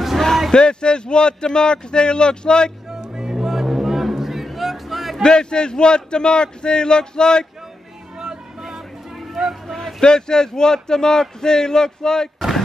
looks like. This is what democracy looks like. What democracy looks like. This is what democracy looks like. What democracy looks like. This is what democracy looks like. Get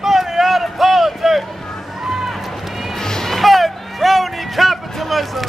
money out of politics! End crony capitalism!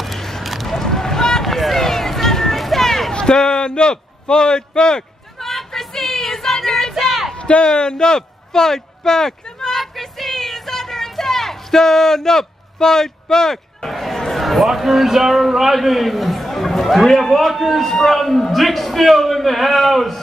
Democracy is under attack! Stand up, fight back. Democracy is under attack! Stand up, fight back. Democracy is under attack! Stand up, fight back. Walkers are arriving! We have walkers from Dixville in the house!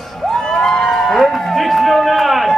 Where's Dixville at?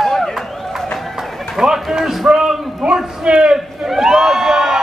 Walkers from Portsmouth in the plaza!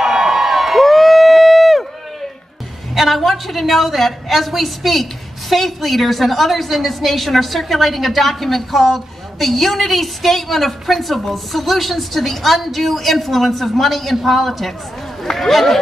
And I want you to know that as we speak, faith leaders and others in this nation are circulating a document called the Unity Statement of Principles Solutions to the Undue Influence of Money in Politics. And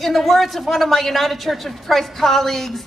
in the words of one of my United Church of Christ colleagues,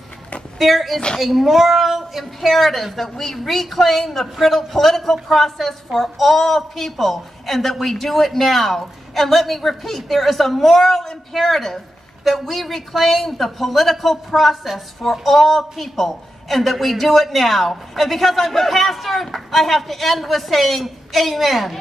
there is a moral imperative that we reclaim the political process for all people and that we do it now. And let me repeat, there is a moral imperative that we reclaim the political process for all people and that we do it now. And because I'm a pastor, I have to end with saying amen.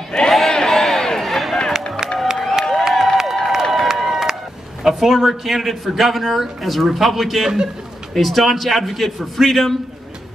a former candidate for governor as a Republican, a staunch advocate for freedom,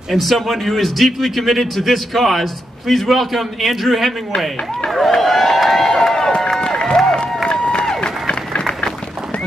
and someone who is deeply committed to this cause. Please welcome Andrew Hemingway.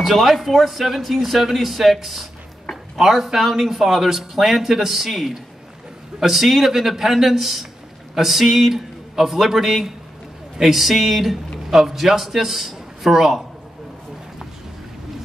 July 4th, 1776, our founding fathers planted a seed a seed of independence, a seed of liberty, a seed of justice for all.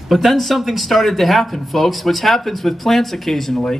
But then something started to happen, folks, which happens with plants occasionally.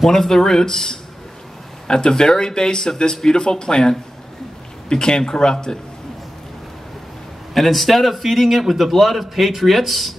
One of the roots at the very base of this beautiful plant became corrupted. And instead of feeding it with the blood of patriots,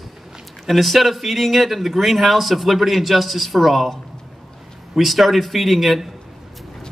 and instead of feeding it in the greenhouse of liberty and justice for all, we started feeding it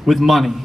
with money.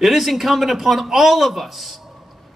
It is incumbent upon all of us,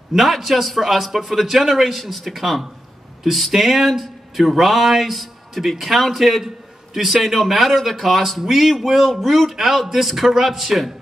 not just for us, but for the generations to come, to stand, to rise, to be counted, to say, no matter the cost, we will root out this corruption.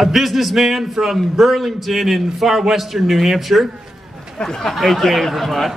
A businessman from Burlington in far western New Hampshire, aka Vermont.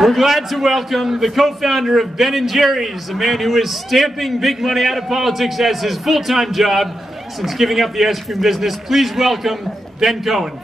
We're glad to welcome the co-founder of Ben and Jerry's, a man who is stamping big money out of politics as his full-time job since giving up the ice cream business. Please welcome Ben Cohen.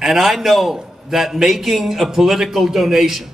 And I know that making a political donation,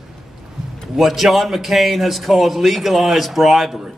what John McCain has called legalized bribery,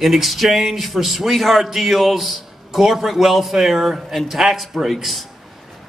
in exchange for sweetheart deals, corporate welfare, and tax breaks,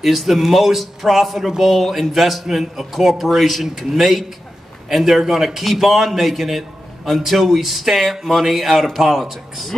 is the most profitable investment a corporation can make, and they're going to keep on making it until we stamp money out of politics.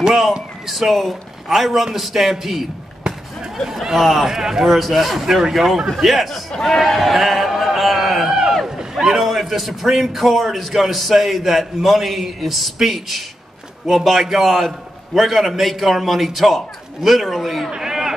Well, so I run the Stampede. Uh, where is that? There we go. Yes. And, uh, you know, if the Supreme Court is going to say that money is speech, well, by God, we're going to make our money talk. Literally,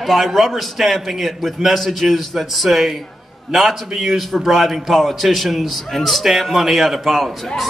by rubber stamping it with messages that say not to be used for bribing politicians and stamp money out of politics.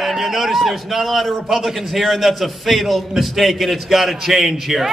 And you notice there's not a lot of Republicans here, and that's a fatal mistake, and it's got to change here.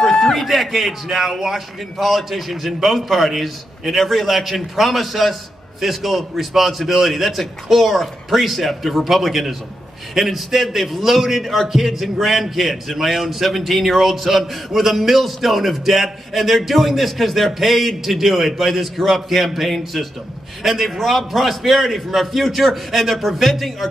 For, three decades now, Washington politicians in both parties, in every election, promise us fiscal responsibility. That's a core precept of Republicanism. And instead, they've loaded our kids and grandkids and my own 17 year old son with a millstone of debt. And they're doing this because they're paid to do it by this corrupt campaign system. And they've robbed prosperity from our future, and they're preventing our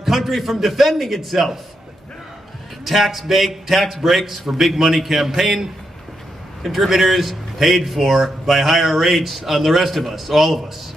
country from defending itself. Tax, ba- tax breaks for big money campaign contributors paid for by higher rates on the rest of us, all of us.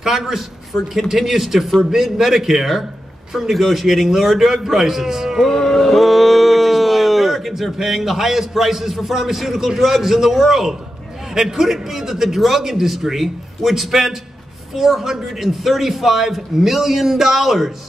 Congress for, continues to forbid Medicare from negotiating lower drug prices. Which is why Americans are paying the highest prices for pharmaceutical drugs in the world. And could it be that the drug industry, which spent $435 million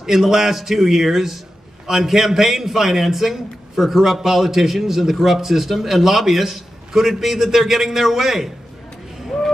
in the last two years on campaign financing for corrupt politicians and the corrupt system and lobbyists, could it be that they're getting their way?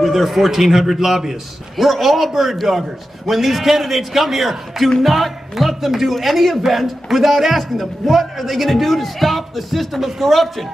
With their 1,400 lobbyists. We're all bird doggers. When these candidates come here, do not let them do any event without asking them, what are they going to do to stop the system of corruption?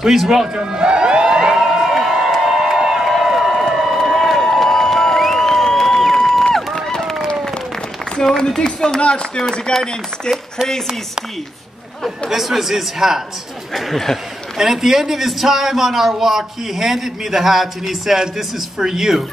Please welcome. So in the Dixville Notch, there was a guy named St- Crazy Steve. This was his hat. And at the end of his time on our walk, he handed me the hat and he said, This is for you.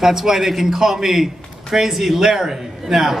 That's why they can call me Crazy Larry now.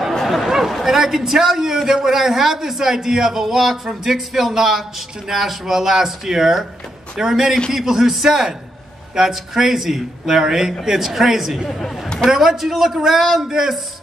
And I can tell you that when I had this idea of a walk from Dixville Notch to Nashua last year, there were many people who said, That's crazy, Larry. It's crazy. But I want you to look around this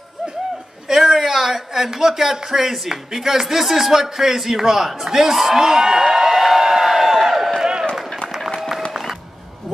area and look at crazy because this is what crazy runs. This movement.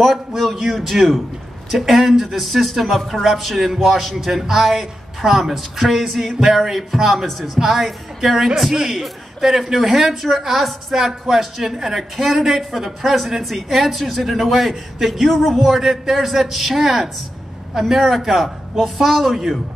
What will you do to end the system of corruption in Washington? I promise. Crazy Larry promises. I guarantee that if New Hampshire asks that question and a candidate for the presidency answers it in a way that you reward it, there's a chance America will follow you.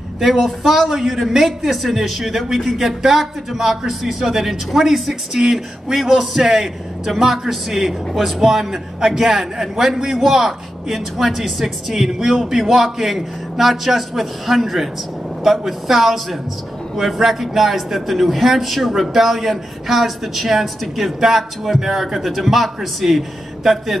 They will follow you to make this an issue that we can get back to democracy so that in 2016 we will say democracy was won again. And when we walk in 2016, we will be walking not just with hundreds, but with thousands who have recognized that the New Hampshire Rebellion has the chance to give back to America the democracy that the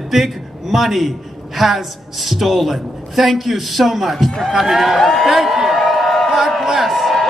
big money has stolen. Thank you so much for coming out. Thank you. God bless.